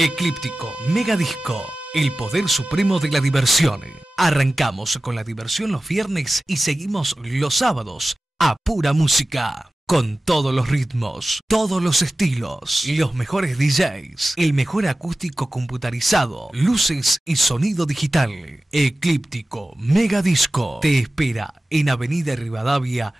Eclíptico, Megadisco, el poder supremo de la diversión. Arrancamos con la diversión los viernes y seguimos los sábados a pura música. Con todos los ritmos, todos los estilos, los mejores DJs, el mejor acústico computarizado, luces y sonido digital. Eclíptico Mega Disco te espera en Avenida Rivadavia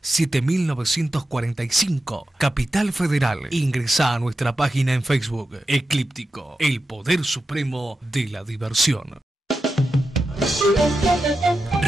7945, Capital Federal. Ingresa a nuestra página en Facebook. Eclíptico, el poder supremo de la diversión.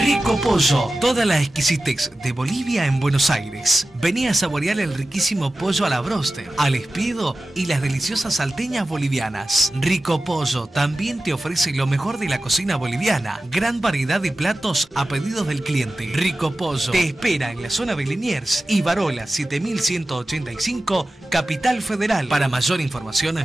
Rico Pollo, toda la exquisitez de Bolivia en Buenos Aires. Vení a saborear el riquísimo pollo a la broster, al espiedo y las deliciosas salteñas bolivianas. Rico Pollo también te ofrece lo mejor de la cocina boliviana, gran variedad de platos a pedidos del cliente. Rico Pollo te espera en la zona de Liniers y Barola 7185, Capital Federal. Para mayor información,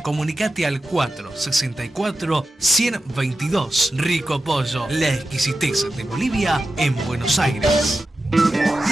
comunicate al 464 122. Rico Pollo, la exquisitez de Bolivia en Buenos Aires.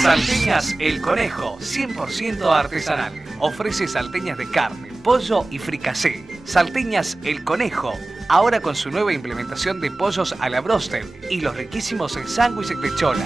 Salteñas El Conejo, 100% artesanal. Ofrece salteñas de carne, pollo y fricasé. Salteñas El Conejo, ahora con su nueva implementación de pollos a la broster y los riquísimos sándwiches de chola.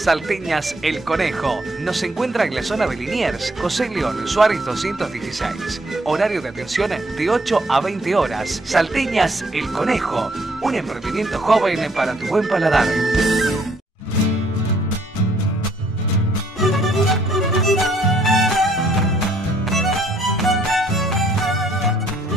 Salteñas El Conejo nos encuentra en la zona de Liniers, José León Suárez 216. Horario de atención de 8 a 20 horas. Salteñas El Conejo, un emprendimiento joven para tu buen paladar.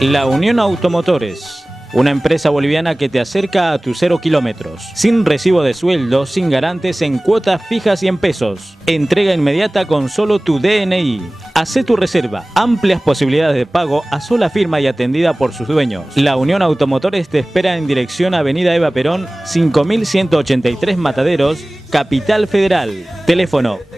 La Unión Automotores, una empresa boliviana que te acerca a tus cero kilómetros, sin recibo de sueldo, sin garantes en cuotas fijas y en pesos. Entrega inmediata con solo tu DNI. Hacé tu reserva. Amplias posibilidades de pago a sola firma y atendida por sus dueños. La Unión Automotores te espera en dirección Avenida Eva Perón, 5183 Mataderos, Capital Federal. Teléfono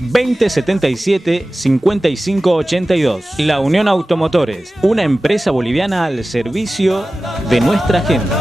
2077-5582. La Unión Automotores, una empresa boliviana al servicio de nuestra gente.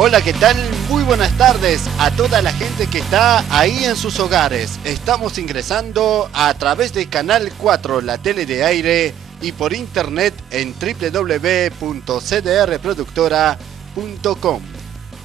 Hola, ¿qué tal? Muy buenas tardes a toda la gente que está ahí en sus hogares. Estamos ingresando a través de Canal 4, la tele de aire, y por internet en www.cdrproductora.com.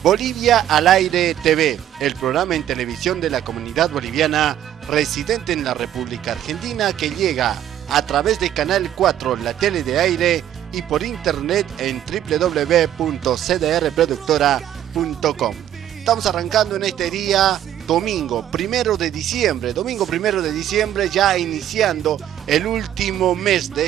Bolivia al aire TV, el programa en televisión de la comunidad boliviana residente en la República Argentina que llega a través de Canal 4, la tele de aire, y por internet en www.cdrproductora.com. Estamos arrancando en este día domingo primero de diciembre, domingo primero de diciembre, ya iniciando el último mes de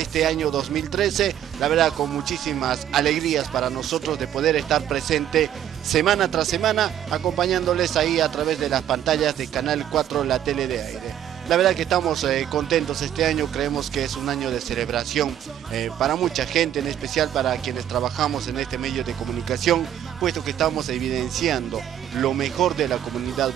este año 2013. La verdad, con muchísimas alegrías para nosotros de poder estar presente semana tras semana, acompañándoles ahí a través de las pantallas de Canal 4, la tele de aire. La verdad que estamos eh, contentos este año, creemos que es un año de celebración eh, para mucha gente, en especial para quienes trabajamos en este medio de comunicación, puesto que estamos evidenciando lo mejor de la comunidad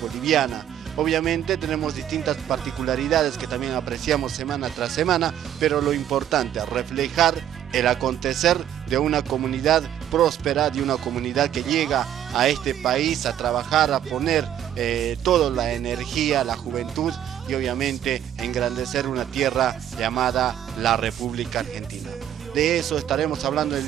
boliviana. Obviamente tenemos distintas particularidades que también apreciamos semana tras semana, pero lo importante, reflejar el acontecer de una comunidad próspera, de una comunidad que llega a este país a trabajar, a poner eh, toda la energía, la juventud y obviamente engrandecer una tierra llamada la República Argentina. De eso estaremos hablando el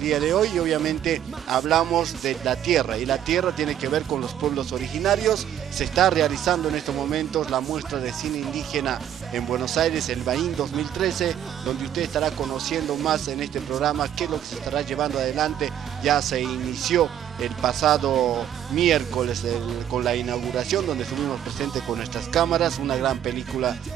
día de hoy y obviamente hablamos de la tierra y la tierra tiene que ver con los pueblos originarios. Se está realizando en estos momentos la muestra de cine indígena en Buenos Aires, el Bahín 2013, donde usted estará conociendo más en este programa qué es lo que se estará llevando adelante. Ya se inició el pasado miércoles con la inauguración donde estuvimos presentes con nuestras cámaras, una gran película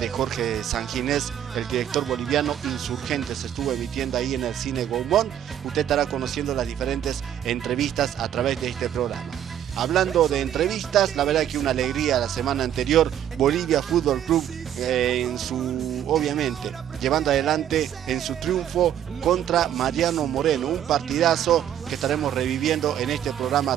de Jorge Sanginés, el director boliviano Insurgentes, se estuvo emitiendo ahí en el cine Gaumont. Usted estará conociendo las diferentes entrevistas a través de este programa. Hablando de entrevistas, la verdad que una alegría la semana anterior, Bolivia Fútbol Club en su, obviamente, llevando adelante en su triunfo contra Mariano Moreno, un partidazo que estaremos reviviendo en este programa a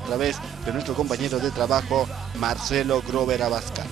través de nuestro compañero de trabajo Marcelo Grover Abascal.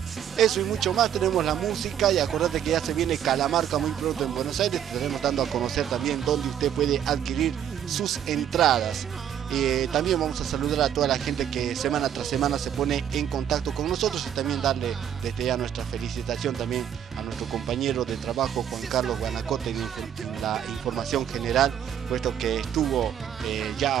Eso y mucho más, tenemos la música y acuérdate que ya se viene Calamarca muy pronto en Buenos Aires, estaremos dando a conocer también dónde usted puede adquirir sus entradas. Eh, también vamos a saludar a toda la gente que semana tras semana se pone en contacto con nosotros y también darle desde ya nuestra felicitación también a nuestro compañero de trabajo Juan Carlos Guanacote en, la información general, puesto que estuvo eh, ya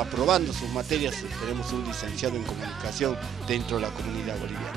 aprobando sus materias. Tenemos un licenciado en comunicación dentro de la comunidad boliviana.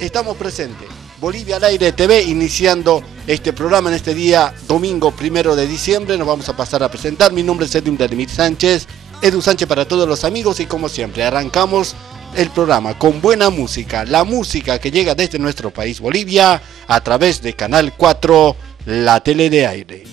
Estamos presentes. Bolivia al aire TV iniciando este programa en este día domingo primero de diciembre. Nos vamos a pasar a presentar. Mi nombre es Edwin Dalimit Sánchez Edu Sánchez para todos los amigos y como siempre arrancamos el programa con buena música, la música que llega desde nuestro país Bolivia a través de Canal 4, la tele de aire.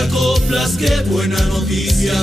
Llegan las chilacoplas, qué buena noticia.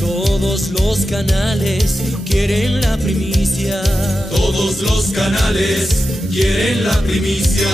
Todos los canales quieren la primicia. Todos los canales quieren la primicia.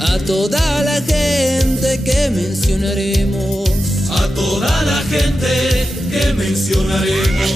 A toda la gente que mencionaremos. A toda la gente que mencionaremos.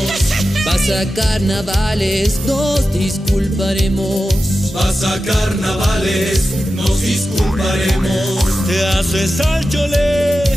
Pasa carnavales, nos disculparemos pasa carnavales, nos disculparemos. Te haces al alcalde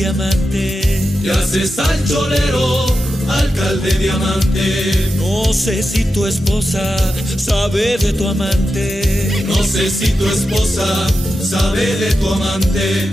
diamante. Te haces al cholero, alcalde diamante. No sé si tu esposa sabe de tu amante. No sé si tu esposa sabe de tu amante.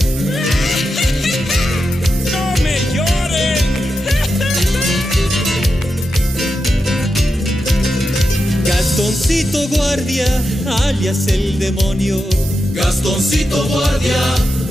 Gastoncito guardia, alias el demonio. Gastoncito guardia,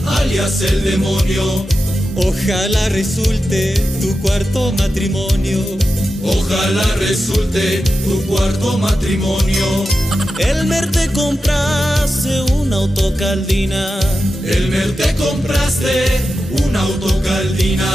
alias el demonio. Ojalá resulte tu cuarto matrimonio. Ojalá resulte tu cuarto matrimonio. El mer te compraste una autocaldina. El mer te compraste una autocaldina.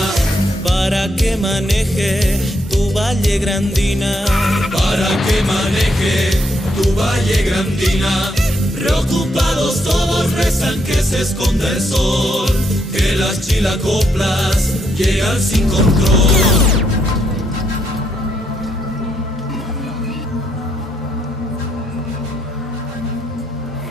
Para que maneje tu valle grandina. Para que maneje tu valle grandina. Preocupados todos rezan que se esconda el sol, que las chilacoplas llegan sin control.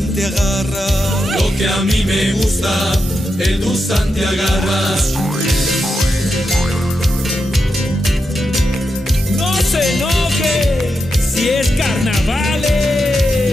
Dusan te agarra. Lo que a mí me gusta, el Dusan te agarra. No se enoje si es carnaval.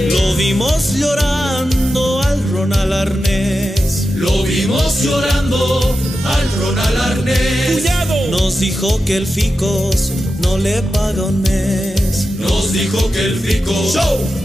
Lo vimos llorando al Ronald Arnés. Lo vimos llorando al Ronald Arnés. Nos dijo que el Ficos no le paga un mes. Nos dijo que el Fico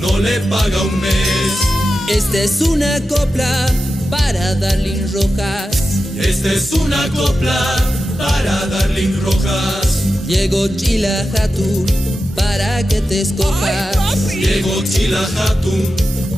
no le paga un mes. Esta es una copla para Darling Rojas. Esta es una copla para Darling Rojas. Llegó Chila Hatu para que te escojas. Llegó Chila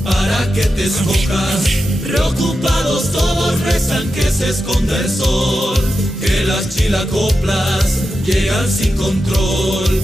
para que te escojas. Preocupados todos rezan que se esconda el sol, que las chilacoplas llegan sin control.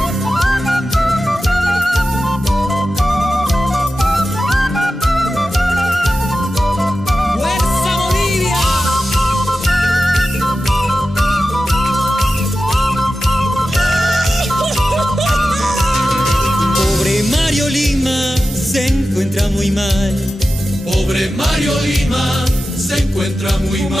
Pobre Mario Lima se encuentra muy mal.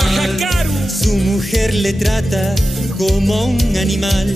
Su mujer le trata como a un animal.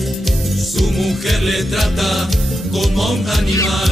Su mujer le trata como a un animal.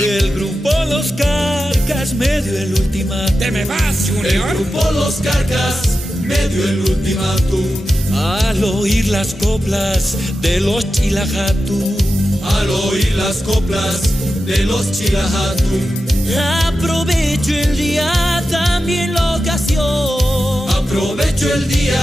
El grupo Los Carcas medio el ultimátum. ¿Te me vas, Junior? El grupo Los Carcas medio el ultimátum. Al oír las coplas de los Chilajatu. Al oír las coplas de los Chilajatu Aprovecho el día, también la ocasión. Aprovecho el día,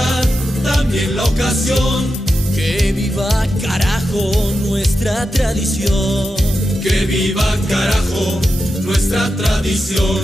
también la ocasión. Que viva carajo nuestra tradición. Que viva carajo nuestra tradición.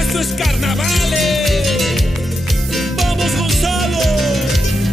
Esto es carnavales. Vamos Gonzalo.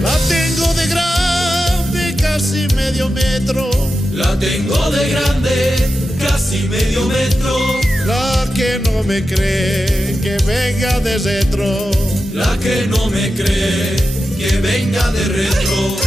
La tengo de grande, casi medio metro la tengo de grande, casi medio metro. La que no me cree, que venga de retro. La que no me cree, que venga de retro.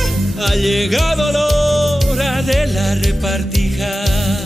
Ha llegado la hora de la repartija.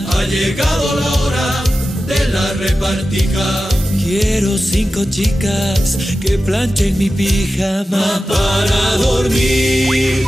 Ha llegado la hora de la repartija. Quiero cinco chicas que planchen mi pijama para dormir.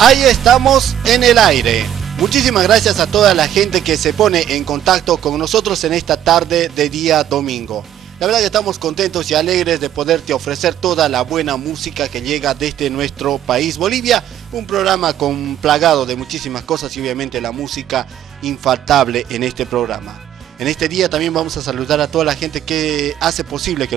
Ahí estamos en el aire. Muchísimas gracias a toda la gente que se pone en contacto con nosotros en esta tarde de día domingo. La verdad que estamos contentos y alegres de poderte ofrecer toda la buena música que llega desde nuestro país Bolivia. Un programa con plagado de muchísimas cosas y obviamente la música infaltable en este programa. En este día también vamos a saludar a toda la gente que hace posible que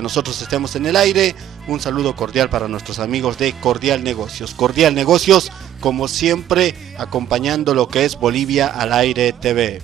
nosotros estemos en el aire. Un saludo cordial para nuestros amigos de Cordial Negocios. Cordial Negocios, como siempre, acompañando lo que es Bolivia al aire TV.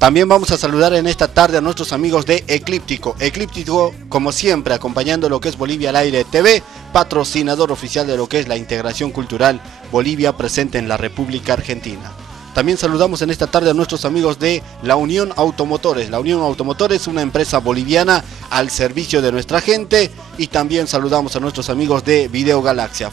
También vamos a saludar en esta tarde a nuestros amigos de Eclíptico. Eclíptico, como siempre, acompañando lo que es Bolivia al aire TV, patrocinador oficial de lo que es la integración cultural Bolivia presente en la República Argentina. También saludamos en esta tarde a nuestros amigos de la Unión Automotores. La Unión Automotores es una empresa boliviana al servicio de nuestra gente. Y también saludamos a nuestros amigos de Video Galaxia,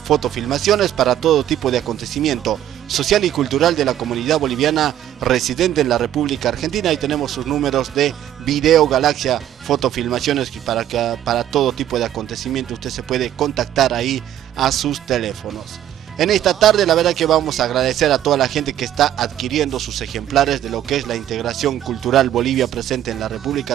fotofilmaciones para todo tipo de acontecimiento social y cultural de la comunidad boliviana residente en la República Argentina. Y tenemos sus números de Video Galaxia, fotofilmaciones para, que, para todo tipo de acontecimiento. Usted se puede contactar ahí a sus teléfonos. En esta tarde la verdad que vamos a agradecer a toda la gente que está adquiriendo sus ejemplares de lo que es la integración cultural Bolivia presente en la República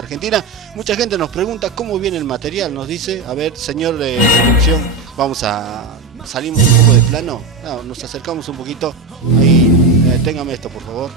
Argentina. Mucha gente nos pregunta cómo viene el material, nos dice, a ver señor de producción, vamos a salimos un poco de plano, nos acercamos un poquito, ahí, eh, téngame esto por favor,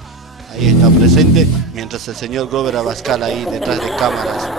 ahí está presente, mientras el señor Grover Abascal ahí detrás de cámaras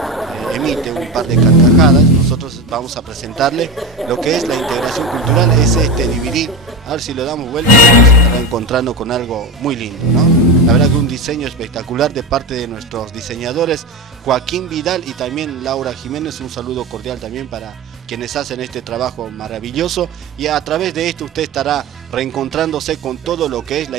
emite un par de carcajadas, nosotros vamos a presentarle lo que es la integración cultural, es este dividir, a ver si lo damos vuelta, nos estará encontrando con algo muy lindo, ¿no? La verdad que un diseño espectacular de parte de nuestros diseñadores, Joaquín Vidal y también Laura Jiménez, un saludo cordial también para quienes hacen este trabajo maravilloso y a través de esto usted estará reencontrándose con todo lo que es la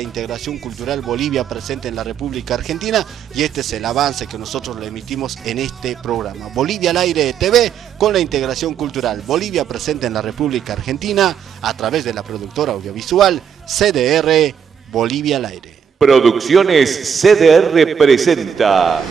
integración cultural Bolivia presente en la República Argentina y este es el avance que nosotros le emitimos en este programa. Bolivia al aire TV con la integración cultural Bolivia presente en la República Argentina a través de la productora audiovisual CDR Bolivia al aire. Producciones CDR presenta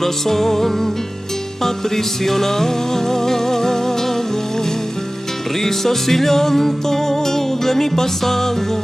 corazón aprisionado, risas y llanto de mi pasado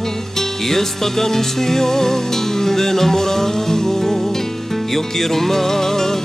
y esta canción de enamorado. Yo quiero un mar,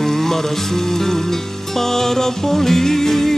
un mar azul para Bolivia.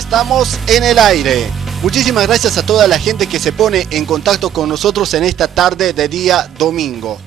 Estamos en el aire. Muchísimas gracias a toda la gente que se pone en contacto con nosotros en esta tarde de día domingo.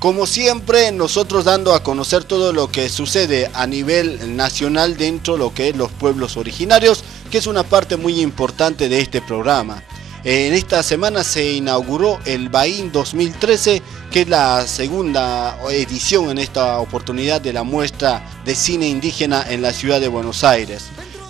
Como siempre, nosotros dando a conocer todo lo que sucede a nivel nacional dentro de lo que es los pueblos originarios, que es una parte muy importante de este programa. En esta semana se inauguró el Baín 2013, que es la segunda edición en esta oportunidad de la muestra de cine indígena en la ciudad de Buenos Aires.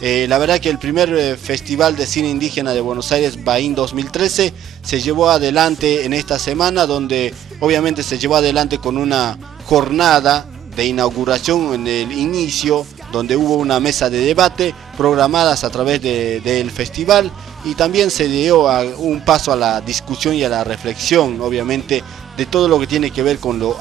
Eh, la verdad que el primer eh, Festival de Cine Indígena de Buenos Aires, Baín 2013, se llevó adelante en esta semana, donde obviamente se llevó adelante con una jornada de inauguración en el inicio, donde hubo una mesa de debate programadas a través del festival y también se dio un paso a la discusión y a la reflexión, obviamente, de todo lo que tiene que ver con lo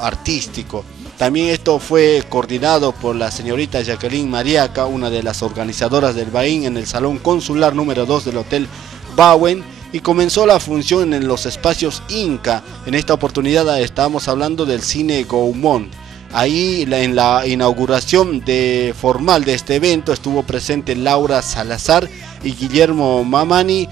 artístico. También esto fue coordinado por la señorita Jacqueline Mariaca, una de las organizadoras del Baín en el Salón Consular número 2 del Hotel Bowen y comenzó la función en los espacios Inca. En esta oportunidad estábamos hablando del cine Gaumont. Ahí en la inauguración de, formal de este evento estuvo presente Laura Salazar y Guillermo Mamani,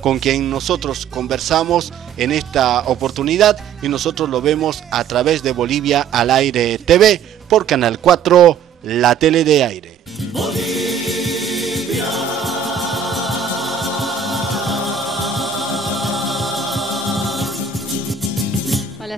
con quien nosotros conversamos en esta oportunidad y nosotros lo vemos a través de Bolivia al aire TV por Canal 4, la tele de aire.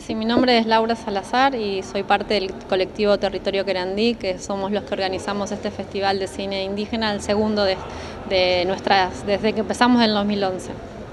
Sí, mi nombre es Laura Salazar y soy parte del colectivo Territorio Querandí, que somos los que organizamos este festival de cine indígena, el segundo de, nuestras, desde que empezamos en 2011.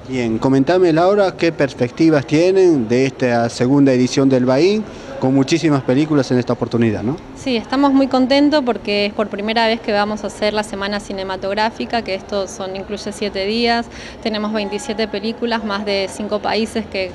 Bien, comentame Laura qué perspectivas tienen de esta segunda edición del Bahín con muchísimas películas en esta oportunidad, ¿no? Sí, estamos muy contentos porque es por primera vez que vamos a hacer la semana cinematográfica, que esto son, incluye siete días. Tenemos 27 películas, más de cinco países que,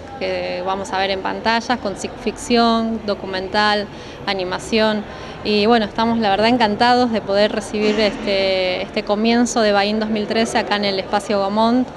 vamos a ver en pantallas, con ficción, documental, animación. Y bueno, estamos la verdad encantados de poder recibir este, este comienzo de Bahín 2013 acá en el espacio Gomont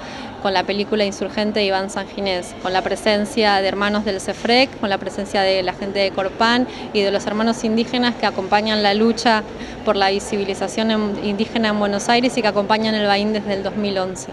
con la película Insurgente de Iván Sanginés, con la presencia de hermanos del CEFREC, con la presencia de la gente de Corpán y de los hermanos indígenas que acompañan la lucha por la visibilización indígena en Buenos Aires y que acompañan el Baín desde el 2011.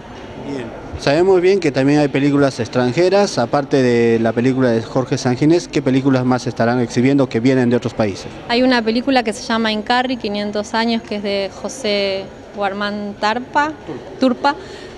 Bien. Sabemos bien que también hay películas extranjeras, aparte de la película de Jorge Sanginés, ¿qué películas más estarán exhibiendo que vienen de otros países? Hay una película que se llama Incarri, 500 años, que es de José Guarmán Tarpa, Turpa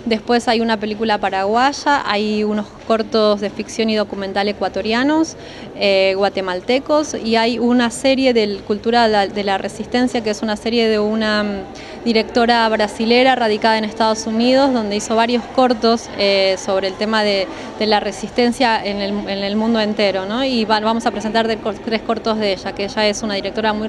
Después hay una película paraguaya, hay unos cortos de ficción y documental ecuatorianos, eh, guatemaltecos, y hay una serie del Cultura de la Resistencia, que es una serie de una mm, directora brasilera radicada en Estados Unidos, donde hizo varios cortos eh, sobre el tema de, la resistencia en el, mundo entero. ¿no? Y vamos a presentar tres cortos de ella, que ella es una directora muy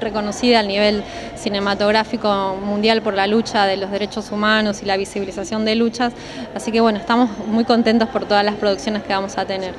reconocida a nivel cinematográfico mundial por la lucha de los derechos humanos y la visibilización de luchas. Así que bueno, estamos muy contentos por todas las producciones que vamos a tener.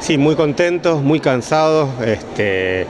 Sí, muy contentos, muy cansados. Este,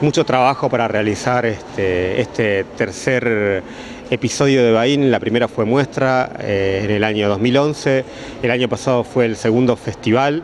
mucho trabajo para realizar este, este tercer episodio de Bahín, la primera fue muestra eh, en el año 2011, el año pasado fue el segundo festival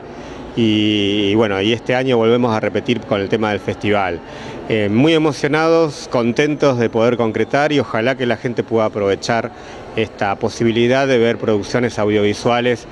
y, bueno, y este año volvemos a repetir con el tema del festival. Eh, muy emocionados, contentos de poder concretar y ojalá que la gente pueda aprovechar esta posibilidad de ver producciones audiovisuales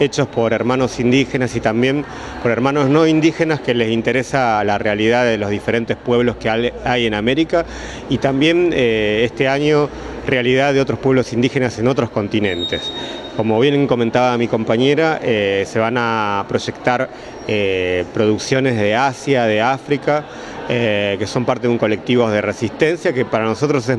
hechos por hermanos indígenas y también por hermanos no indígenas que les interesa la realidad de los diferentes pueblos que hay en América y también eh, este año realidad de otros pueblos indígenas en otros continentes. Como bien comentaba mi compañera, eh, se van a proyectar eh, producciones de Asia, de África, eh, que son parte de un colectivo de resistencia, que para nosotros es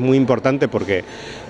muy importante porque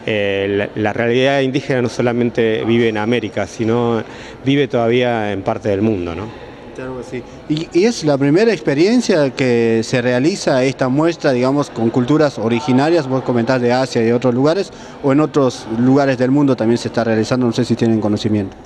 eh, la, realidad indígena no solamente vive en América, sino vive todavía en parte del mundo. ¿no? Claro que sí. ¿Y, es la primera experiencia que se realiza esta muestra, digamos, con culturas originarias, vos comentás de Asia y de otros lugares, o en otros lugares del mundo también se está realizando, no sé si tienen conocimiento?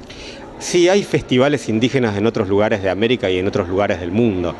Sí, hay festivales indígenas en otros lugares de América y en otros lugares del mundo.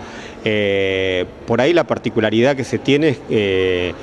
Eh, por ahí la particularidad que se tiene es eh,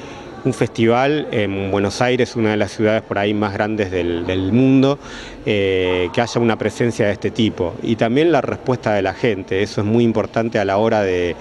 un festival en Buenos Aires, una de las ciudades por ahí más grandes del, mundo, eh, que haya una presencia de este tipo. Y también la respuesta de la gente, eso es muy importante a la hora de,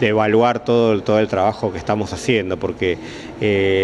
evaluar todo, todo el trabajo que estamos haciendo, porque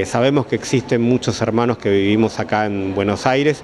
sabemos que existen muchos hermanos que vivimos acá en Buenos Aires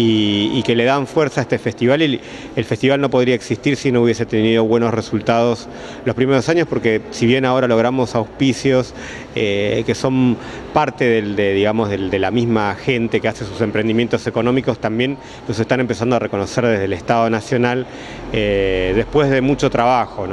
y, que le dan fuerza a este festival. Y el festival no podría existir si no hubiese tenido buenos resultados los primeros años, porque si bien ahora logramos auspicios eh, que son parte del, de, digamos, de la misma gente que hace sus emprendimientos económicos, también los están empezando a reconocer desde el Estado Nacional eh, después de mucho trabajo.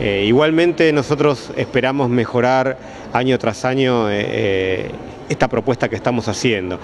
Eh, igualmente nosotros esperamos mejorar año tras año esta propuesta que estamos haciendo.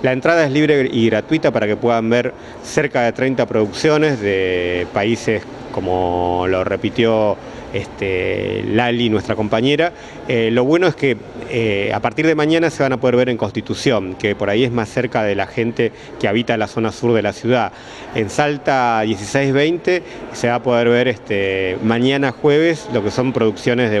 La entrada es libre y gratuita para que puedan ver cerca de 30 producciones de países como lo repitió este, Lali, nuestra compañera. Eh, lo bueno es que eh, a partir de mañana se van a poder ver en Constitución, que por ahí es más cerca de la gente que habita la zona sur de la ciudad. En Salta 16-20 se va a poder ver este, mañana jueves lo que son producciones de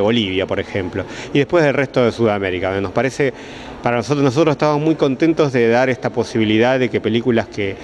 Bolivia, por ejemplo, y después del resto de Sudamérica. Nos parece para nosotros, nosotros estamos muy contentos de dar esta posibilidad de que películas que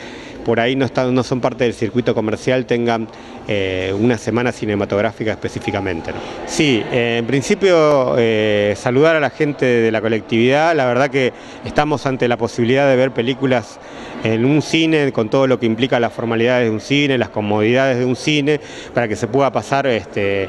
por ahí no, están, no son parte del circuito comercial tengan eh, una semana cinematográfica específicamente. Sí, eh, en principio eh, saludar a la gente de la colectividad, la verdad que estamos ante la posibilidad de ver películas en un cine con todo lo que implica las formalidades de un cine, las comodidades de un cine, para que se pueda pasar este,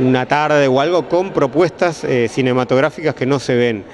una tarde o algo con propuestas cinematográficas que no se ven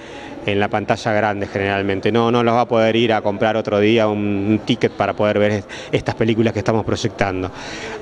en la pantalla grande generalmente. No, no los va a poder ir a comprar otro día un, ticket para poder ver estas películas que estamos proyectando.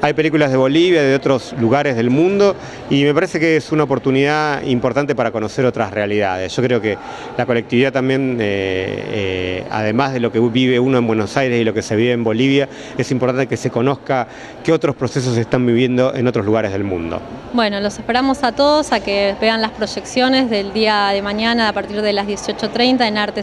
Hay películas de Bolivia, de otros lugares del mundo y me parece que es una oportunidad importante para conocer otras realidades. Yo creo que la colectividad también, eh, eh, además de lo que vive uno en Buenos Aires y lo que se vive en Bolivia, es importante que se conozca qué otros procesos se están viviendo en otros lugares del mundo. Bueno, los esperamos a todos a que vean las proyecciones del día de mañana a partir de las 18.30 en Arte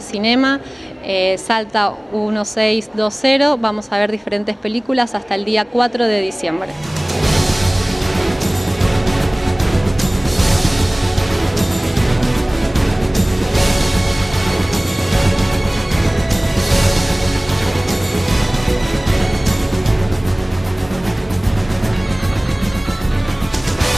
Cinema, eh, Salta 1620, vamos a ver diferentes películas hasta el día 4 de diciembre.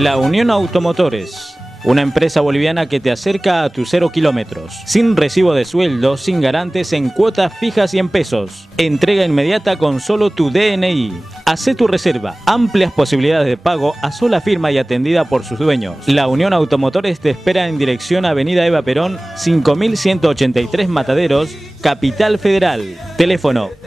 La Unión Automotores, una empresa boliviana que te acerca a tus cero kilómetros, sin recibo de sueldo, sin garantes en cuotas fijas y en pesos. Entrega inmediata con solo tu DNI. Hacé tu reserva. Amplias posibilidades de pago a sola firma y atendida por sus dueños. La Unión Automotores te espera en dirección Avenida Eva Perón, 5183 Mataderos, Capital Federal. Teléfono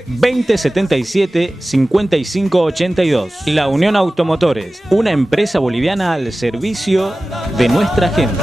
2077-5582. La Unión Automotores, una empresa boliviana al servicio de nuestra gente.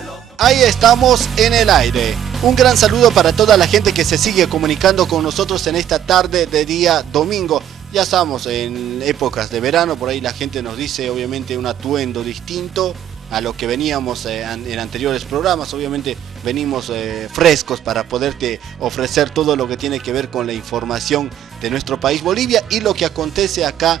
Ahí estamos en el aire. Un gran saludo para toda la gente que se sigue comunicando con nosotros en esta tarde de día domingo. Ya estamos en épocas de verano, por ahí la gente nos dice obviamente un atuendo distinto, a lo que veníamos eh, en anteriores programas. Obviamente venimos eh, frescos para poderte ofrecer todo lo que tiene que ver con la información de nuestro país Bolivia y lo que acontece acá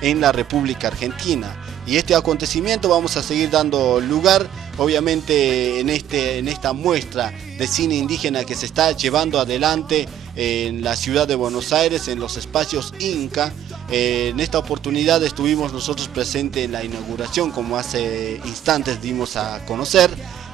en la República Argentina. Y este acontecimiento vamos a seguir dando lugar obviamente en, este, en esta muestra de cine indígena que se está llevando adelante en la ciudad de Buenos Aires, en los espacios Inca. Eh, en esta oportunidad estuvimos nosotros presentes en la inauguración, como hace instantes dimos a conocer,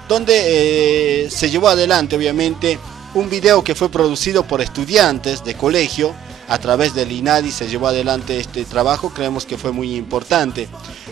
donde eh, se llevó adelante obviamente un video que fue producido por estudiantes de colegio a través del INADI se llevó adelante este trabajo, creemos que fue muy importante.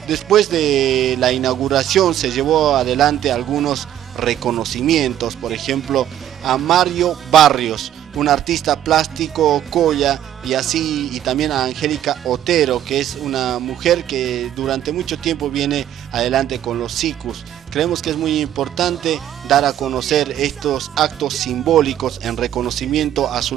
Después de la inauguración se llevó adelante algunos reconocimientos, por ejemplo a Mario Barrios, un artista plástico Coya y así y también a Angélica Otero, que es una mujer que durante mucho tiempo viene adelante con los SICUS. Creemos que es muy importante dar a conocer estos actos simbólicos en reconocimiento a su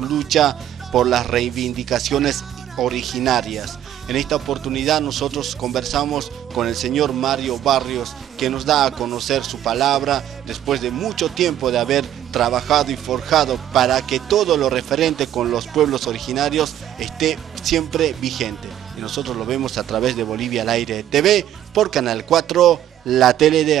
lucha por las reivindicaciones originarias. En esta oportunidad nosotros conversamos con el señor Mario Barrios, que nos da a conocer su palabra después de mucho tiempo de haber trabajado y forjado para que todo lo referente con los pueblos originarios esté siempre vigente. Y nosotros lo vemos a través de Bolivia al Aire TV por Canal 4, la tele de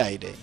aire.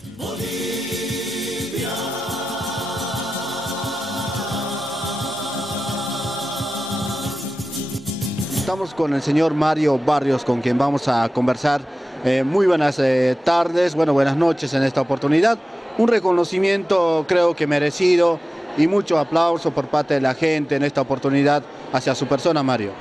Estamos con el señor Mario Barrios, con quien vamos a conversar. Eh, muy buenas eh, tardes, bueno, buenas noches en esta oportunidad. Un reconocimiento creo que merecido y mucho aplauso por parte de la gente en esta oportunidad hacia su persona, Mario.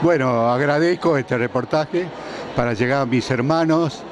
Bueno, agradezco este reportaje para llegar a mis hermanos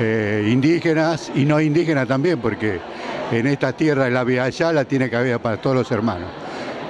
eh, indígenas y no indígenas también, porque en esta tierra la vía allá la tiene que haber para todos los hermanos.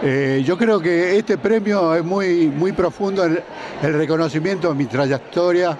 Eh, yo creo que este premio es muy, muy profundo, el, el reconocimiento de mi trayectoria,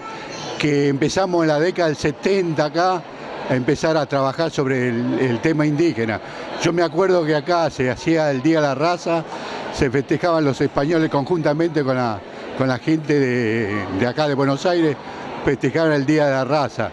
que empezamos en la década del 70 acá, empezar a trabajar sobre el, tema indígena. Yo me acuerdo que acá se hacía el Día de la Raza, se festejaban los españoles conjuntamente con la, con la gente de, acá de Buenos Aires, festejaban el Día de la Raza.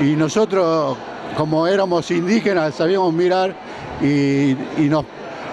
Y nosotros, como éramos indígenas, sabíamos mirar y, y nos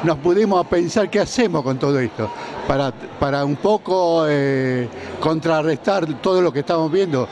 nos pudimos pensar qué hacemos con todo esto, para, para un poco eh, contrarrestar todo lo que estamos viendo.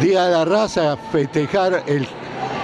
Día de la raza, festejar el,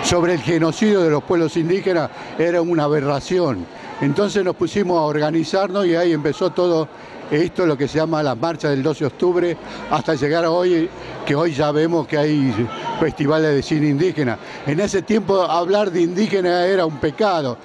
sobre el genocidio de los pueblos indígenas era una aberración. Entonces nos pusimos a organizarnos y ahí empezó todo esto, lo que se llama la marcha del 12 de octubre, hasta llegar a hoy, que hoy ya vemos que hay festivales de cine indígena. En ese tiempo hablar de indígena era un pecado.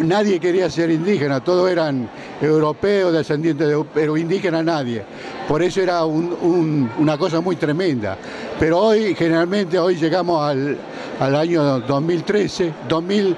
Nadie quería ser indígena, todos eran europeos, descendientes de, pero indígena nadie. Por eso era una cosa muy tremenda. Pero hoy, generalmente, hoy llegamos al, año 2013, 2000,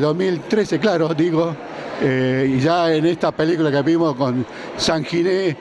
2013, claro, digo, eh, y ya en esta película que vimos con San Ginés,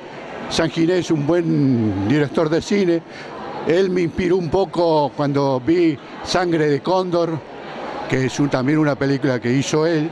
San Ginés es un buen director de cine. Él me inspiró un poco cuando vi Sangre de Cóndor, que es también una película que hizo él.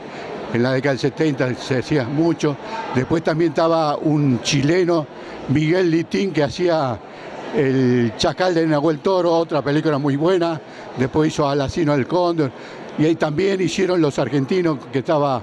En la década del 70 se hacía mucho. Después también estaba un chileno, Miguel Litín, que hacía El Chacal de Nahuel Toro, otra película muy buena. Después hizo Alacino del Cóndor. Y ahí también hicieron los argentinos, que estaba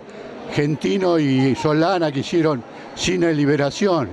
Gentino y Solana que hicieron Cine Liberación.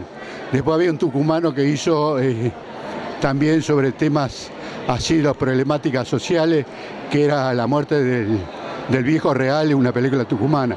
Después había un tucumano que hizo eh, también sobre temas así, las problemáticas sociales, que era la muerte del, viejo real una película tucumana.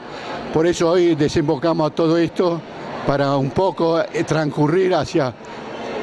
Por eso hoy desembocamos a todo esto para un poco eh, transcurrir hacia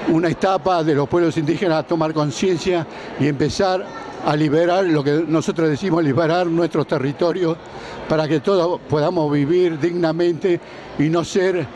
una etapa de los pueblos indígenas a tomar conciencia y empezar a liberar lo que nosotros decimos, liberar nuestros territorios para que todos podamos vivir dignamente y no ser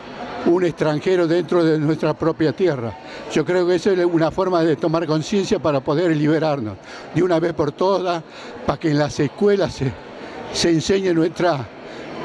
un extranjero dentro de nuestra propia tierra. Yo creo que esa es una forma de tomar conciencia para poder liberarnos de una vez por todas, para que en las escuelas se, se enseñe nuestra,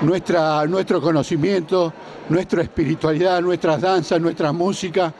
nuestro conocimiento, nuestra espiritualidad, nuestras danzas, nuestra música,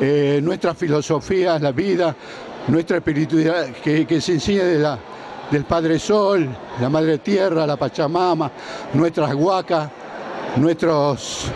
eh, nuestra filosofía, la vida, nuestra espiritualidad que, se enseña de la, del Padre Sol, la Madre Tierra, la Pachamama, nuestras huacas, nuestros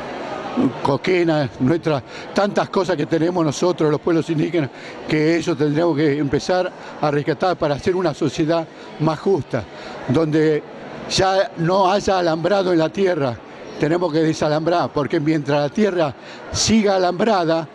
coquenas, nuestras tantas cosas que tenemos nosotros, los pueblos indígenas, que eso tendríamos que empezar a rescatar para hacer una sociedad más justa, donde ya no haya alambrado en la tierra, tenemos que desalambrar, porque mientras la tierra siga alambrada,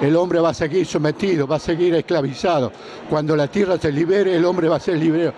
el hombre va a seguir sometido, va a seguir esclavizado. Cuando la tierra se libere, el hombre va a ser libre.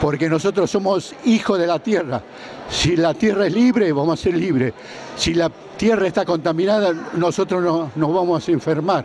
porque nosotros somos hijos de la tierra. Si la tierra es libre, vamos a ser libres. Si la tierra está contaminada, nosotros no, nos vamos a enfermar.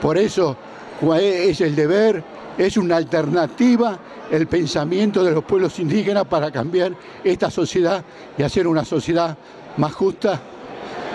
Por eso es el deber, es una alternativa el pensamiento de los pueblos indígenas para cambiar esta sociedad y hacer una sociedad más justa,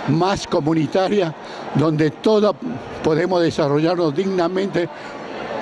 más comunitaria, donde todos podemos desarrollarnos dignamente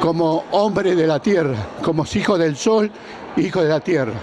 como hombres de la tierra, como hijos del sol, hijos de la tierra.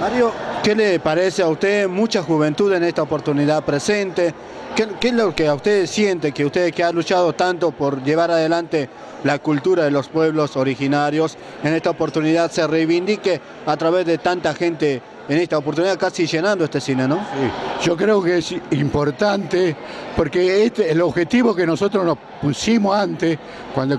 Mario, ¿qué le parece a usted mucha juventud en esta oportunidad presente? ¿Qué, es lo que a usted siente, que usted que ha luchado tanto por llevar adelante la cultura de los pueblos originarios, en esta oportunidad se reivindique a través de tanta gente en esta oportunidad casi llenando este cine, ¿no? Sí, yo creo que es importante porque este, el objetivo que nosotros nos pusimos antes, cuando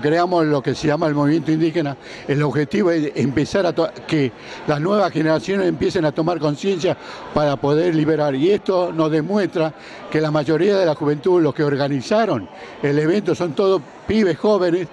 creamos lo que se llama el movimiento indígena, el objetivo es empezar a que las nuevas generaciones empiecen a tomar conciencia para poder liberar. Y esto nos demuestra que la mayoría de la juventud, los que organizaron el evento, son todos pibes jóvenes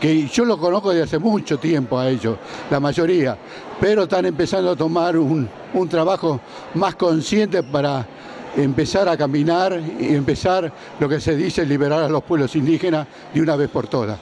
que, yo lo conozco desde hace mucho tiempo a ellos, la mayoría, pero están empezando a tomar un, trabajo más consciente para empezar a caminar y empezar lo que se dice liberar a los pueblos indígenas de una vez por todas.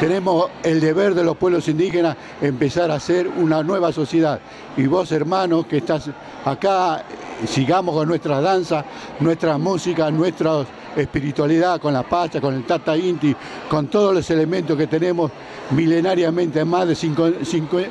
Tenemos el deber de los pueblos indígenas empezar a hacer una nueva sociedad. Y vos, hermanos, que estás acá, sigamos con nuestra danza, nuestra música, nuestros espiritualidad, con la pacha, con el Tata Inti, con todos los elementos que tenemos milenariamente, más de 5.000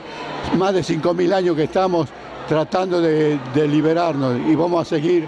más de cinco mil años que estamos tratando de, liberarnos y vamos a seguir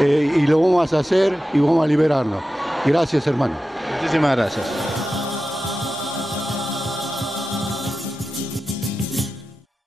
eh, y lo vamos a hacer y vamos a liberarnos. Gracias hermano. Muchísimas gracias.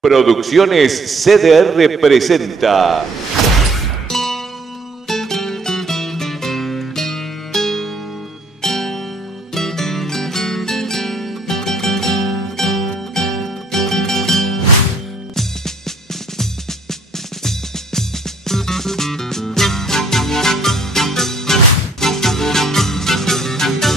Producciones CDR presenta.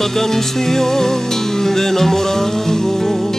Esta canción de enamorado.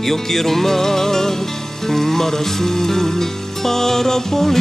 Yo quiero un mar, un mar azul para Bolivia.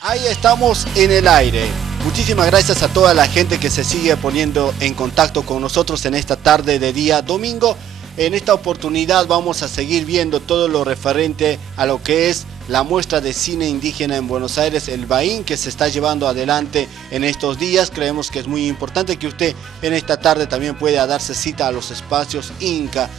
Ahí estamos en el aire. Muchísimas gracias a toda la gente que se sigue poniendo en contacto con nosotros en esta tarde de día domingo. En esta oportunidad vamos a seguir viendo todo lo referente a lo que es la muestra de cine indígena en Buenos Aires, el Baín, que se está llevando adelante en estos días. Creemos que es muy importante que usted en esta tarde también pueda darse cita a los espacios Inca.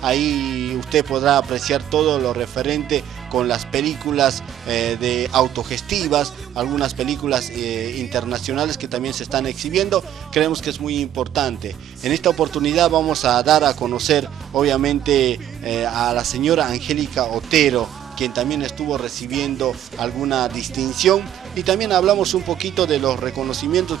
Ahí usted podrá apreciar todo lo referente con las películas eh, de autogestivas, algunas películas eh, internacionales que también se están exhibiendo. Creemos que es muy importante. En esta oportunidad vamos a dar a conocer, obviamente, eh, a la señora Angélica Otero, quien también estuvo recibiendo alguna distinción. Y también hablamos un poquito de los reconocimientos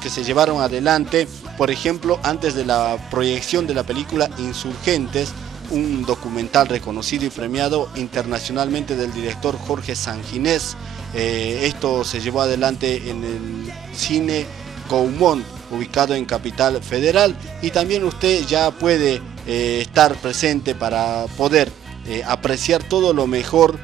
que se llevaron adelante, por ejemplo, antes de la proyección de la película Insurgentes, un documental reconocido y premiado internacionalmente del director Jorge Sanginés. Eh, esto se llevó adelante en el cine Gaumont, ubicado en Capital Federal, y también usted ya puede eh, estar presente para poder eh, apreciar todo lo mejor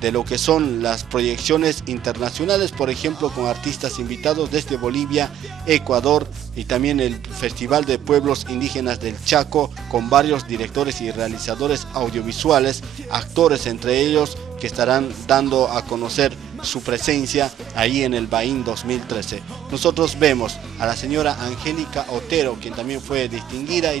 de lo que son las proyecciones internacionales, por ejemplo, con artistas invitados desde Bolivia, Ecuador y también el Festival de Pueblos Indígenas del Chaco, con varios directores y realizadores audiovisuales, actores entre ellos, que estarán dando a conocer su presencia ahí en el Baín 2013. Nosotros vemos a la señora Angélica Otero, quien también fue distinguida y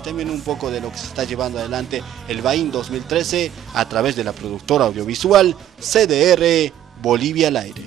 también un poco de lo que se está llevando adelante el Baín 2013 a través de la productora audiovisual CDR Bolivia al aire.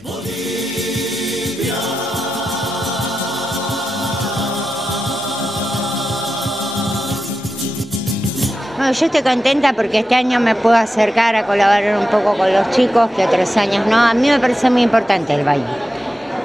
Yo estoy contenta porque este año me puedo acercar a colaborar un poco con los chicos, que otros años no. A mí me parece muy importante el baile.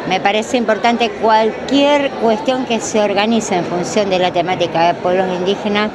Me parece importante cualquier cuestión que se organice en función de la temática de pueblos indígenas,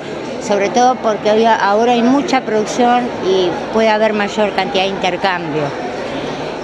sobre todo porque hoy, ahora hay mucha producción y puede haber mayor cantidad de intercambio.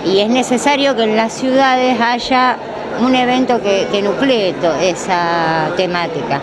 Y es necesario que en las ciudades haya un evento que, que nuclee esa temática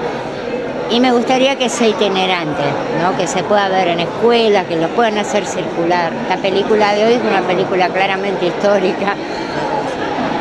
y me gustaría que sea itinerante, ¿no? que se pueda ver en escuelas, que lo puedan hacer circular. La película de hoy es una película claramente histórica.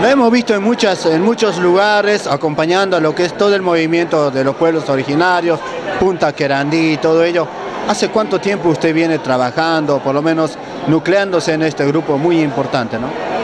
Lo hemos visto en, muchas, en muchos lugares, acompañando a lo que es todo el movimiento de los pueblos originarios, Punta Querandí y todo ello. ¿Hace cuánto tiempo usted viene trabajando, por lo menos nucleándose en este grupo muy importante? ¿no?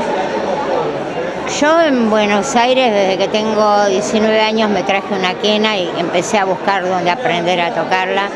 Yo en Buenos Aires, desde que tengo 19 años, me traje una quena y empecé a buscar dónde aprender a tocarla.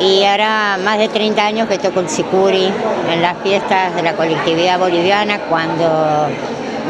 Y ahora más de 30 años que toco el sicuri en las fiestas de la colectividad boliviana, cuando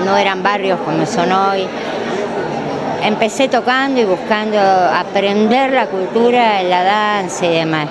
no eran barrios como son hoy. Empecé tocando y buscando aprender la cultura, la danza y demás.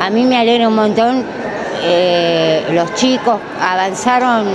A mí me alegra un montón, eh, los chicos avanzaron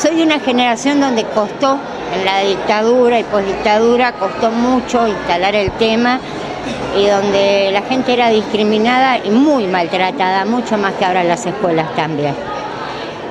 soy de una generación donde costó, en la dictadura y postdictadura, costó mucho instalar el tema y donde la gente era discriminada y muy maltratada, mucho más que ahora en las escuelas también.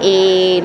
Y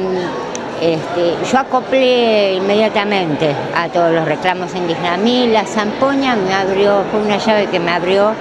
este, yo acoplé inmediatamente a todos los reclamos indígenas. A mí la zampoña me abrió, fue una llave que me abrió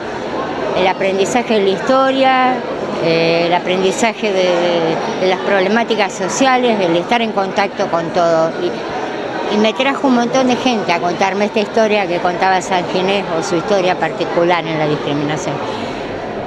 el aprendizaje de la historia, eh, el aprendizaje de, las problemáticas sociales, el estar en contacto con todo. Y, me trajo un montón de gente a contarme esta historia que contaba San Ginés o su historia particular en la discriminación.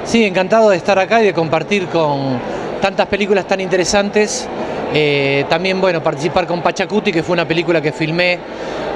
Sí, encantado de estar acá y de compartir con tantas películas tan interesantes. Eh, también, bueno, participar con Pachacuti, que fue una película que filmé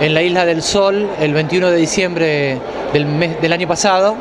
en la Isla del Sol el 21 de diciembre del, del año pasado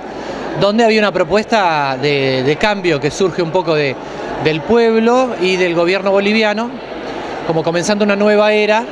donde había una propuesta de, cambio que surge un poco de, del pueblo y del gobierno boliviano, como comenzando una nueva era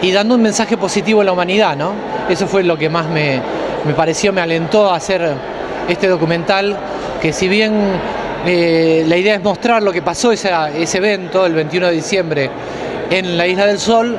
y dando un mensaje positivo a la humanidad, ¿no? Eso fue lo que más me, pareció, me alentó a hacer este documental, que si bien eh, la idea es mostrar lo que pasó ese evento el 21 de diciembre en la Isla del Sol,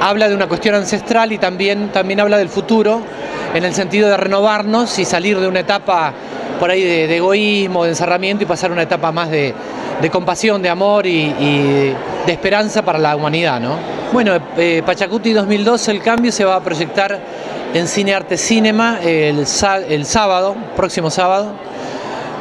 habla de una cuestión ancestral y también, también habla del futuro en el sentido de renovarnos y salir de una etapa por ahí de, egoísmo, de encerramiento y pasar a una etapa más de, compasión, de amor y, de esperanza para la humanidad. ¿no? Bueno, eh, Pachacuti 2012, el cambio se va a proyectar en Cine Arte Cinema el, sábado, próximo sábado,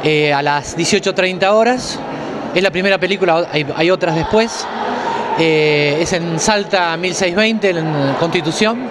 eh, a las 18.30 horas. Es la primera película, hay, otras después. Eh, es en Salta 1620, en Constitución.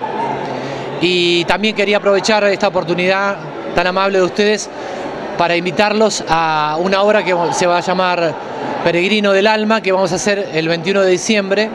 Y también quería aprovechar esta oportunidad tan amable de ustedes para invitarlos a una obra que se va a llamar Peregrino del Alma, que vamos a hacer el 21 de diciembre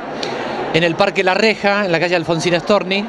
en el Parque La Reja, en la calle Alfonsina Storni.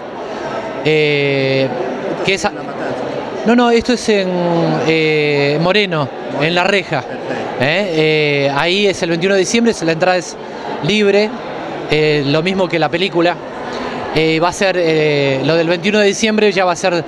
Eh, que es No, no, esto es en eh, Moreno, en La Reja. Eh, ahí es el 21 de diciembre, la entrada es libre, lo mismo que la película. Eh, va a ser eh, lo del 21 de diciembre, ya va a ser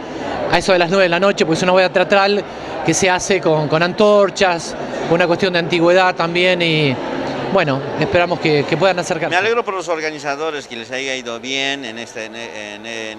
a eso de las 9 de la noche, pues es una obra teatral que se hace con, antorchas, una cuestión de antigüedad también y bueno, esperamos que, puedan acercarse. Me alegro por los organizadores que les haya ido bien en este,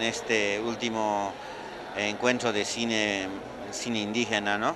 este último encuentro de cine, cine indígena, ¿no?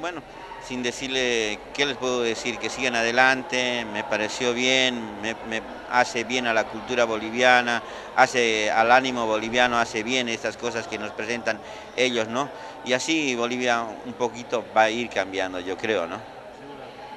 Bueno, sin decirle qué les puedo decir, que sigan adelante, me pareció bien, me, hace bien a la cultura boliviana, hace al ánimo boliviano, hace bien estas cosas que nos presentan ellos, ¿no? Y así Bolivia un poquito va a ir cambiando, yo creo, ¿no?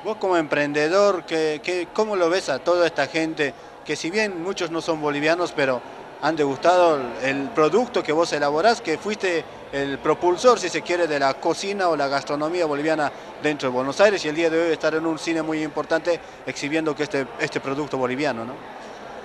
Vos como emprendedor, ¿qué, cómo lo ves a toda esta gente que si bien muchos no son bolivianos, pero han degustado el producto que vos elaborás, que fuiste el propulsor, si se quiere, de la cocina o la gastronomía boliviana dentro de Buenos Aires y el día de hoy estar en un cine muy importante exhibiendo que este, este producto boliviano, ¿no?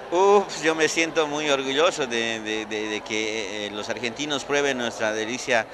Uf, yo me siento muy orgulloso de, que eh, los argentinos prueben nuestra delicia,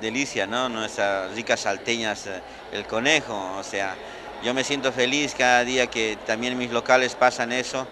delicia, ¿no? Nuestras ricas salteñas, eh, el conejo, o sea, yo me siento feliz cada día que también mis locales pasan eso,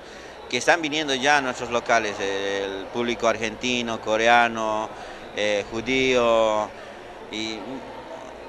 que están viniendo ya a nuestros locales, el público argentino, coreano, eh, judío, y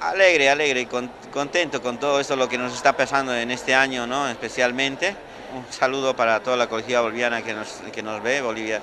alegre, alegre, contento con todo esto lo que nos está pasando en este año, ¿no? Especialmente un saludo para toda la colegía boliviana que nos, que nos ve, Bolivia,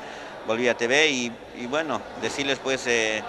Bolivia TV, y, bueno, decirles pues, eh,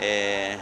eh,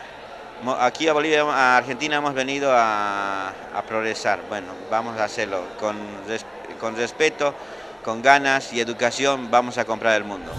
aquí a Bolivia, a Argentina hemos venido a, progresar, bueno, vamos a hacerlo con, con respeto, con ganas y educación, vamos a comprar el mundo.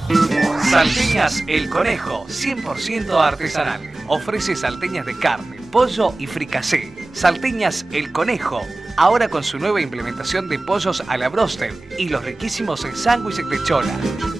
Salteñas El Conejo, 100% artesanal. Ofrece salteñas de carne, pollo y fricasé. Salteñas El Conejo, ahora con su nueva implementación de pollos a la broster y los riquísimos sándwiches de chola.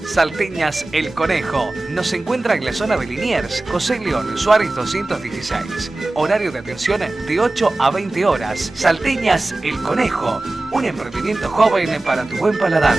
Salteñas El Conejo nos encuentra en la zona de Liniers, José León Suárez 216. Horario de atención de 8 a 20 horas. Salteñas El Conejo, un emprendimiento joven para tu buen paladar.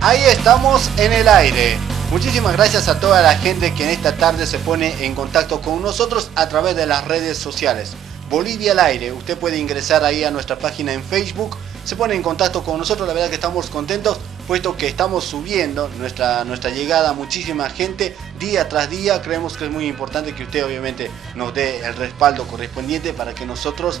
Ahí estamos en el aire. Muchísimas gracias a toda la gente que en esta tarde se pone en contacto con nosotros a través de las redes sociales. Bolivia al aire. Usted puede ingresar ahí a nuestra página en Facebook. Se pone en contacto con nosotros. La verdad que estamos contentos puesto que estamos subiendo nuestra, nuestra llegada a muchísima gente día tras día. Creemos que es muy importante que usted obviamente nos dé el respaldo correspondiente para que nosotros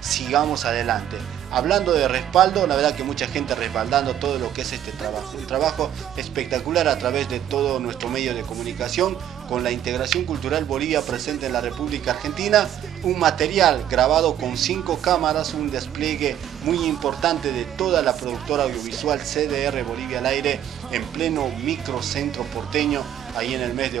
sigamos adelante. Hablando de respaldo, la verdad que mucha gente respaldando todo lo que es este trabajo. Un trabajo espectacular a través de todo nuestro medio de comunicación con la integración cultural Bolivia presente en la República Argentina. Un material grabado con cinco cámaras, un despliegue muy importante de toda la productora audiovisual CDR Bolivia al aire en pleno microcentro porteño ahí en el mes de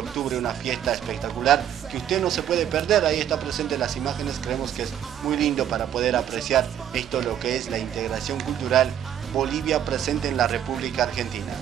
octubre una fiesta espectacular que usted no se puede perder. Ahí está presente las imágenes, creemos que es muy lindo para poder apreciar esto lo que es la integración cultural Bolivia presente en la República Argentina.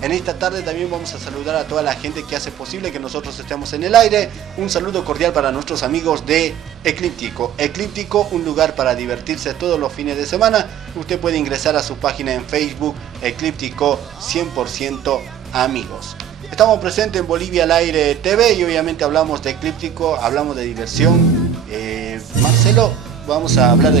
En esta tarde también vamos a saludar a toda la gente que hace posible que nosotros estemos en el aire. Un saludo cordial para nuestros amigos de Eclíptico. Eclíptico, un lugar para divertirse todos los fines de semana. Usted puede ingresar a su página en Facebook, Eclíptico 100% amigos. Estamos presentes en Bolivia al aire TV y obviamente hablamos de Eclíptico, hablamos de diversión. Eh, Marcelo, vamos a hablar de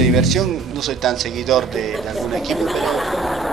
diversión. No soy tan seguidor de, algún equipo, pero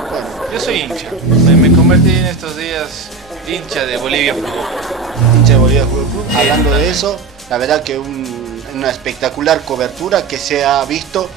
bueno. Yo soy hincha. Me, convertí en estos días hincha de Bolivia Fútbol Club. Hincha de Bolivia Fútbol Club. Hablando de eso, la verdad que una espectacular cobertura que se ha visto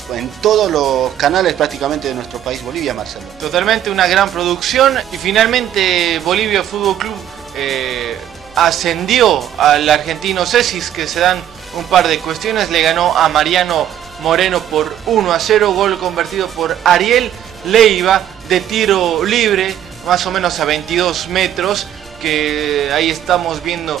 en todos los canales prácticamente de nuestro país, Bolivia, Marcelo. Totalmente una gran producción y finalmente Bolivia Fútbol Club eh, ascendió al argentino Cesis, que se dan un par de cuestiones, le ganó a Mariano Moreno por 1 a 0, gol convertido por Ariel Leiva de tiro libre, más o menos a 22 metros, que ahí estamos viendo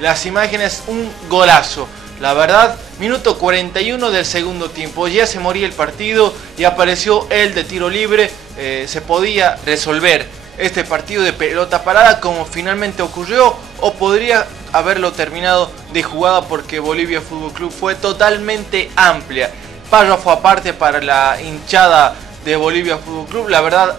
las imágenes, un golazo. La verdad, minuto 41 del segundo tiempo, ya se moría el partido y apareció el de tiro libre, eh, se podía resolver este partido de pelota parada como finalmente ocurrió o podría haberlo terminado de jugada porque Bolivia Fútbol Club fue totalmente amplia. Párrafo aparte para la hinchada de Bolivia Fútbol Club, la verdad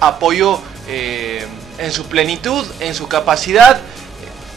apoyó eh, en su plenitud, en su capacidad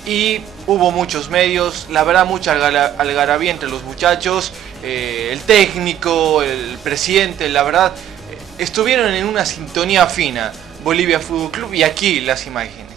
y hubo muchos medios, la verdad mucha algarabía entre los muchachos, eh, el técnico, el presidente, la verdad eh, estuvieron en una sintonía fina, Bolivia Fútbol Club y aquí las imágenes.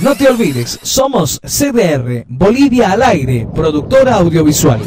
No te olvides, somos CDR, Bolivia al aire, productora audiovisual.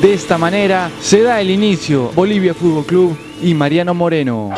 De esta manera se da el inicio Bolivia Fútbol Club y Mariano Moreno.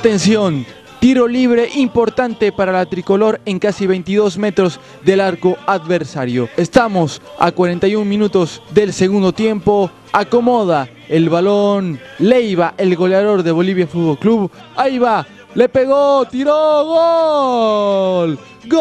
Atención, tiro libre importante para la tricolor en casi 22 metros del arco adversario. Estamos a 41 minutos del segundo tiempo. Acomoda el balón Leiva, el goleador de Bolivia Fútbol Club. Ahí va, le pegó, tiró, gol. Gol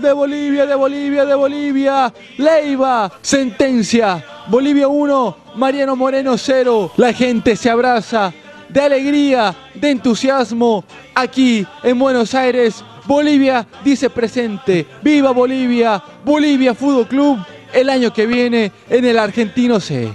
de Bolivia, de Bolivia, de Bolivia. Leiva, sentencia. Bolivia 1, Mariano Moreno 0. La gente se abraza de alegría, de entusiasmo. Aquí en Buenos Aires, Bolivia dice presente. ¡Viva Bolivia! Bolivia Fútbol Club el año que viene en el Argentino C.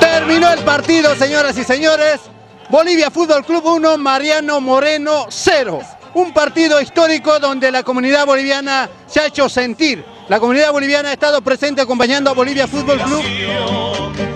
Terminó el partido, señoras y señores. Bolivia Fútbol Club 1, Mariano Moreno 0. Un partido histórico donde la comunidad boliviana se ha hecho sentir. La comunidad boliviana ha estado presente acompañando a Bolivia Fútbol Club.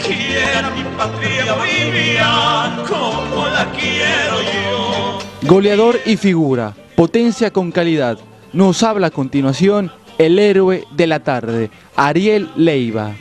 Quiera mi patria Bolivia, como la quiero yo. Goleador y figura, potencia con calidad. Nos habla a continuación el héroe de la tarde, Ariel Leiva.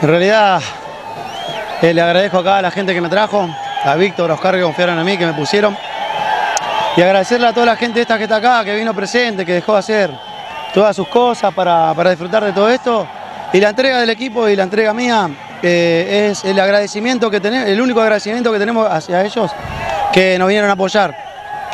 En realidad, eh, le agradezco acá a la gente que me trajo, a Víctor, a Oscar que confiaron en mí, que me pusieron. Y agradecerle a toda la gente esta que está acá, que vino presente, que dejó de hacer todas sus cosas para, para disfrutar de todo esto. Y la entrega del equipo y la entrega mía eh, es el agradecimiento que tenemos, el único agradecimiento que tenemos hacia ellos que nos vinieron a apoyar.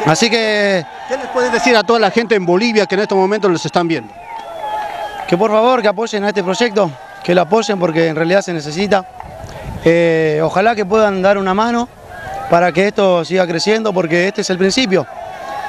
Así que... ¿Qué les puedes decir a toda la gente en Bolivia que en estos momentos los están viendo? Que por favor que apoyen a este proyecto, que lo apoyen porque en realidad se necesita. Eh, ojalá que puedan dar una mano para que esto siga creciendo porque este es el principio.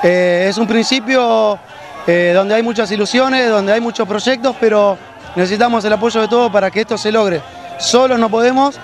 Eh, es un principio eh, donde hay muchas ilusiones, donde hay muchos proyectos, pero necesitamos el apoyo de todos para que esto se logre. Solos no podemos,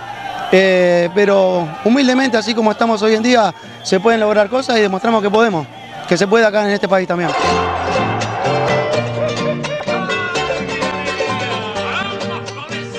eh, pero humildemente, así como estamos hoy en día, se pueden lograr cosas y demostramos que podemos, que se puede acá en este país también.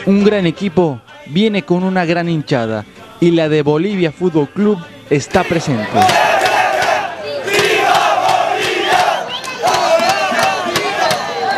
Un gran equipo viene con una gran hinchada y la de Bolivia Fútbol Club está presente.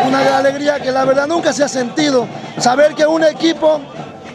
Una gran alegría que la verdad nunca se ha sentido. Saber que un equipo,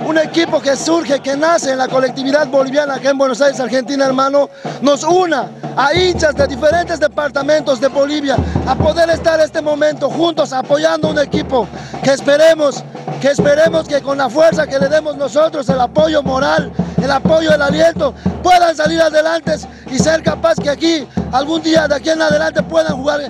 un equipo que surge, que nace en la colectividad boliviana aquí en Buenos Aires, Argentina, hermano, nos una a hinchas de diferentes departamentos de Bolivia a poder estar este momento juntos apoyando un equipo que esperemos, que esperemos que con la fuerza que le demos nosotros, el apoyo moral, el apoyo, el aliento, puedan salir adelante y ser capaz que aquí algún día de aquí en adelante puedan jugar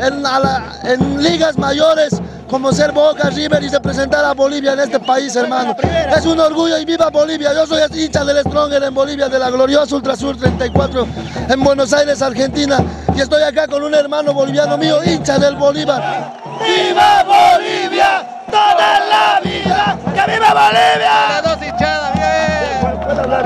en, ligas mayores como ser Boca, River y representar a Bolivia en este país, hermano. Es un orgullo y viva Bolivia. Yo soy hincha del Stronger en Bolivia, de la gloriosa Ultra Sur 34 en Buenos Aires, Argentina. Y estoy acá con un hermano boliviano mío, hincha del Bolívar. ¡Viva Bolivia! ¡Toda la vida! ¡Que viva Bolivia! Las dos hinchadas, bien.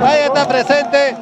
Ahí está presente.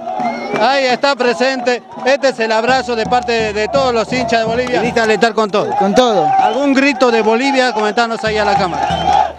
Ahí está presente. Este es el abrazo de parte de, de todos los hinchas de Bolivia. A con todo. Con todo. ¿Algún grito de Bolivia? Comentanos ahí a la cámara.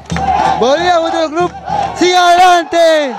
Bolivia Fútbol Club, siga adelante.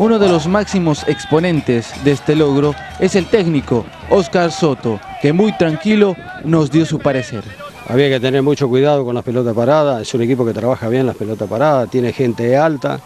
Uno de los máximos exponentes de este logro es el técnico Oscar Soto, que muy tranquilo nos dio su parecer. Había que tener mucho cuidado con las pelotas paradas, es un equipo que trabaja bien las pelotas paradas, tiene gente alta,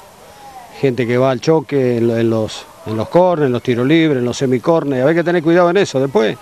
gente que va al choque en, lo- en los, en los en los tiros libres, en los semicorners, había que tener cuidado en eso. Después,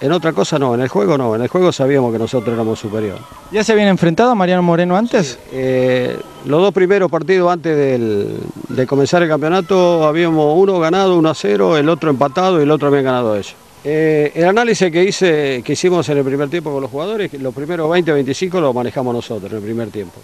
en otra cosa no, en el juego no, en el juego sabíamos que nosotros éramos superiores. ¿Ya se habían enfrentado a Mariano Moreno antes? Eh, los dos primeros partidos antes del- de comenzar el campeonato habíamos uno ganado 1 a 0, el otro empatado y el otro habían ganado ellos. Eh, el análisis que, hice, que hicimos en el primer tiempo con los jugadores, los primeros 20 25 lo manejamos nosotros en el primer tiempo.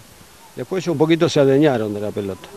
Después ellos un poquito se adueñaron de la pelota.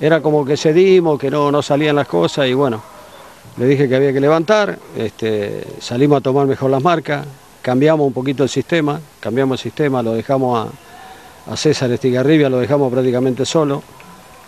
Era como que cedimos, que no, no salían las cosas y bueno, le dije que había que levantar, este, salimos a tomar mejor las marcas, cambiamos un poquito el sistema, cambiamos el sistema, lo dejamos a, a César Estigarribia, lo dejamos prácticamente solo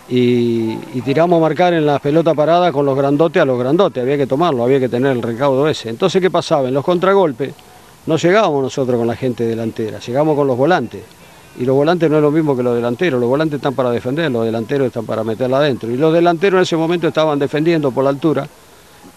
y, tiramos a marcar en la pelota parada con los grandotes a los grandotes, había que tomarlo, había que tener el recaudo ese. Entonces, ¿qué pasaba? En los contragolpes no llegábamos nosotros con la gente delantera, llegamos con los volantes. Y los volantes no es lo mismo que los delanteros, los volantes están para defender, los delanteros están para meterla adentro. Y los delanteros en ese momento estaban defendiendo por la altura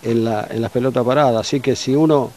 en, la, en las pelotas paradas. Así que si uno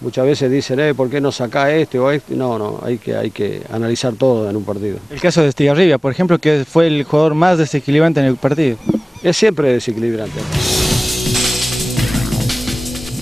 muchas veces dice, eh, ¿por qué no saca este o este? No, no, hay que, hay que analizar todo en un partido. El caso de Estigarribia, por ejemplo, que fue el jugador más desequilibrante en el partido. Es siempre desequilibrante.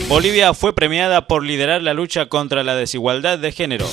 Bolivia fue premiada por liderar la lucha contra la desigualdad de género.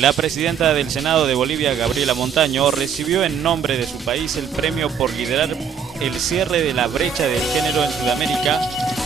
La presidenta del Senado de Bolivia, Gabriela Montaño, recibió en nombre de su país el premio por liderar el cierre de la brecha del género en Sudamérica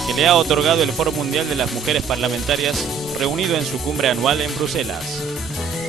que le ha otorgado el Foro Mundial de las Mujeres Parlamentarias reunido en su cumbre anual en Bruselas.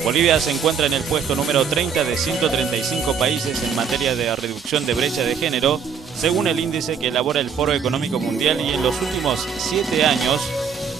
Bolivia se encuentra en el puesto número 30 de 135 países en materia de reducción de brecha de género, según el índice que elabora el Foro Económico Mundial y en los últimos siete años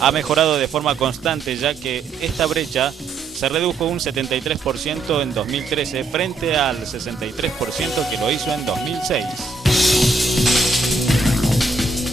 ha mejorado de forma constante ya que esta brecha se redujo un 73% en 2013 frente al 63% que lo hizo en 2006.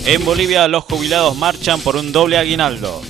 En Bolivia los jubilados marchan por un doble aguinaldo.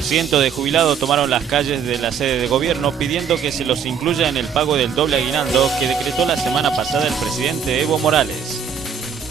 Cientos de jubilados tomaron las calles de la sede de gobierno pidiendo que se los incluya en el pago del doble aguinaldo que decretó la semana pasada el presidente Evo Morales.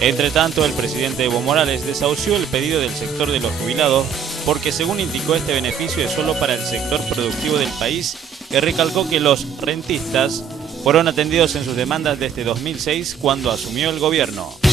Entre tanto, el presidente Evo Morales desahució el pedido del sector de los jubilados porque según indicó este beneficio es solo para el sector productivo del país y recalcó que los rentistas fueron atendidos en sus demandas desde 2006 cuando asumió el gobierno.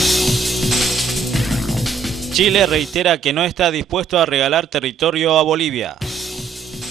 Chile reitera que no está dispuesto a regalar territorio a Bolivia.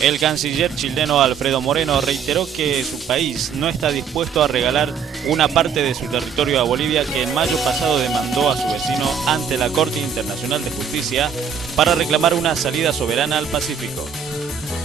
El canciller chileno Alfredo Moreno reiteró que su país no está dispuesto a regalar una parte de su territorio a Bolivia que en mayo pasado demandó a su vecino ante la Corte Internacional de Justicia para reclamar una salida soberana al Pacífico.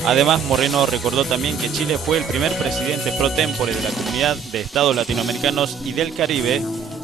Además, Moreno recordó también que Chile fue el primer presidente pro tempore de la Comunidad de Estados Latinoamericanos y del Caribe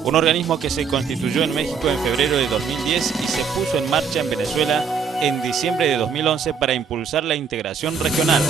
un organismo que se constituyó en México en febrero de 2010 y se puso en marcha en Venezuela en diciembre de 2011 para impulsar la integración regional.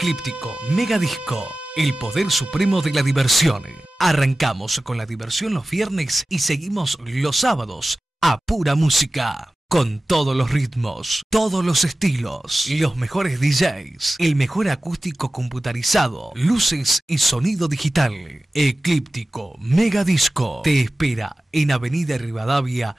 Eclíptico, Megadisco, el poder supremo de la diversión. Arrancamos con la diversión los viernes y seguimos los sábados a pura música. Con todos los ritmos, todos los estilos, los mejores DJs, el mejor acústico computarizado, luces y sonido digital. Eclíptico Mega Disco te espera en Avenida Rivadavia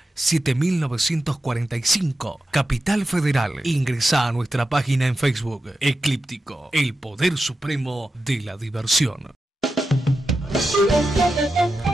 7945, Capital Federal. Ingresa a nuestra página en Facebook. Eclíptico, el poder supremo de la diversión.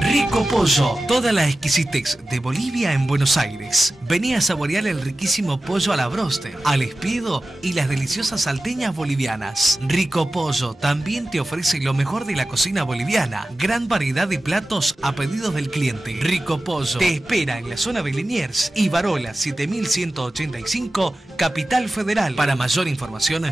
Rico Pollo, toda la exquisitez de Bolivia en Buenos Aires. Vení a saborear el riquísimo pollo a la broste, al espido y las deliciosas salteñas bolivianas. Rico Pollo también te ofrece lo mejor de la cocina boliviana, gran variedad de platos a pedidos del cliente. Rico Pollo te espera en la zona de Liniers y Barola 7185, Capital Federal. Para mayor información,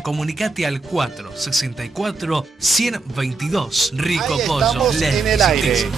comunicate al 464 122. Rico Pollo en el aire.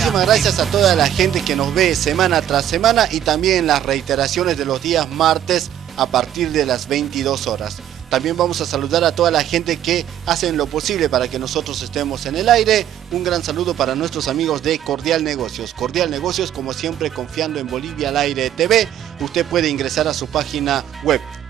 Muchísimas gracias a toda la gente que nos ve semana tras semana y también las reiteraciones de los días martes a partir de las 22 horas. También vamos a saludar a toda la gente que hacen lo posible para que nosotros estemos en el aire. Un gran saludo para nuestros amigos de Cordial Negocios. Cordial Negocios, como siempre, confiando en Bolivia al aire TV. Usted puede ingresar a su página web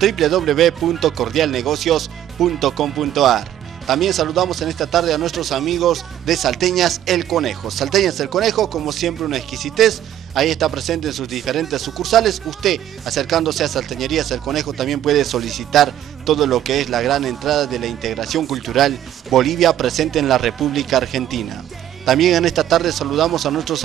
www.cordialnegocios.com.ar. También saludamos en esta tarde a nuestros amigos de Salteñas El Conejo. Salteñas El Conejo, como siempre, una exquisitez. Ahí está presente en sus diferentes sucursales. Usted, acercándose a Salteñerías El Conejo, también puede solicitar todo lo que es la gran entrada de la integración cultural Bolivia presente en la República Argentina. También en esta tarde saludamos a nuestros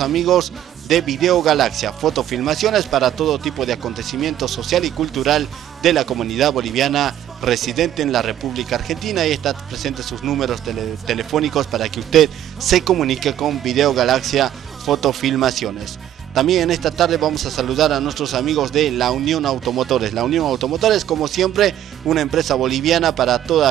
amigos de Video Galaxia, fotofilmaciones para todo tipo de acontecimiento social y cultural de la comunidad boliviana residente en la República Argentina. Ahí están presentes sus números telefónicos para que usted se comunique con Video Galaxia Fotofilmaciones. También en esta tarde vamos a saludar a nuestros amigos de la Unión Automotores. La Unión Automotores, como siempre, una empresa boliviana para toda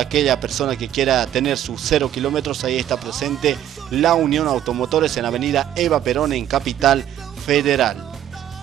aquella persona que quiera tener sus cero kilómetros. Ahí está presente la Unión Automotores en Avenida Eva Perón en Capital Federal.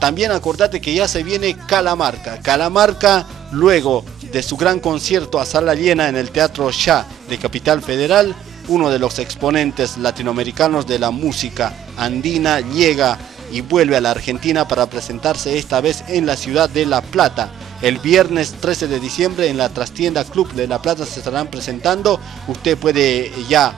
También acordate que ya se viene Calamarca. Calamarca, luego de su gran concierto a sala llena en el Teatro Ya de Capital Federal, uno de los exponentes latinoamericanos de la música andina llega y vuelve a la Argentina para presentarse esta vez en la ciudad de La Plata. El viernes 13 de diciembre en la trastienda Club de La Plata se estarán presentando. Usted puede ya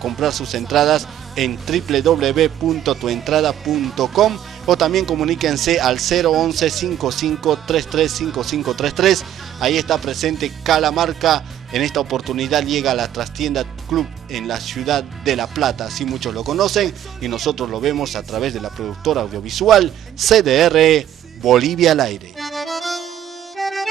comprar sus entradas en www.tuentrada.com o también comuníquense al 011 5533 5533. Ahí está presente Calamarca en esta oportunidad llega a la trastienda Club en la ciudad de La Plata, así muchos lo conocen y nosotros lo vemos a través de la productora audiovisual CDR Bolivia al aire.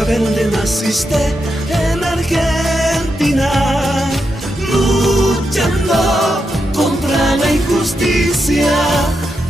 Rebelde naciste en Argentina, luchando contra la injusticia.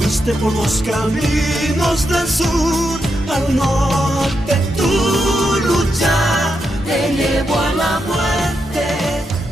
Fuiste por los caminos del sur al norte, tu lucha te llevó a la muerte,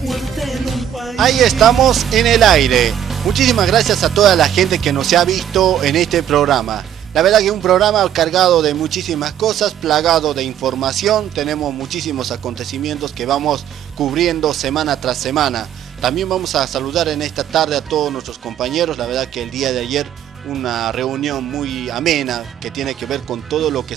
muerte en un país. Ahí estamos en el aire. Muchísimas gracias a toda la gente que nos ha visto en este programa. La verdad que un programa cargado de muchísimas cosas, plagado de información. Tenemos muchísimos acontecimientos que vamos cubriendo semana tras semana. También vamos a saludar en esta tarde a todos nuestros compañeros. La verdad que el día de ayer una reunión muy amena que tiene que ver con todo lo que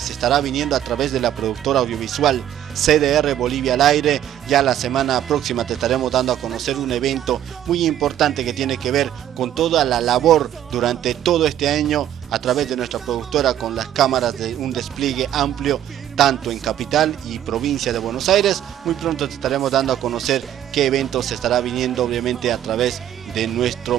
se estará viniendo a través de la productora audiovisual CDR Bolivia al aire. Ya la semana próxima te estaremos dando a conocer un evento muy importante que tiene que ver con toda la labor durante todo este año a través de nuestra productora con las cámaras de un despliegue amplio tanto en capital y provincia de Buenos Aires. Muy pronto te estaremos dando a conocer qué evento se estará viniendo obviamente a través de nuestro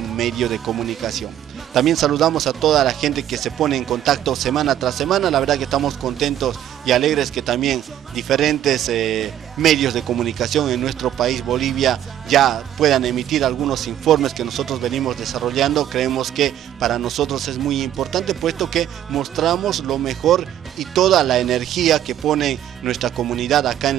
medio de comunicación. También saludamos a toda la gente que se pone en contacto semana tras semana. La verdad que estamos contentos y alegres que también diferentes eh, medios de comunicación en nuestro país, Bolivia, ya puedan emitir algunos informes que nosotros venimos desarrollando. Creemos que para nosotros es muy importante puesto que mostramos lo mejor y toda la energía que pone nuestra comunidad acá en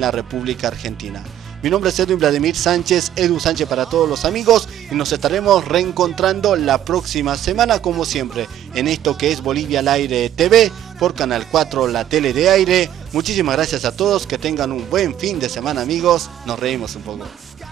la República Argentina. Mi nombre es Edwin Vladimir Sánchez, Edu Sánchez para todos los amigos y nos estaremos reencontrando la próxima semana como siempre en esto que es Bolivia al aire TV por Canal 4 la tele de aire. Muchísimas gracias a todos, que tengan un buen fin de semana amigos, nos reímos un poco.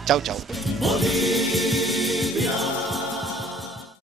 Chau chau.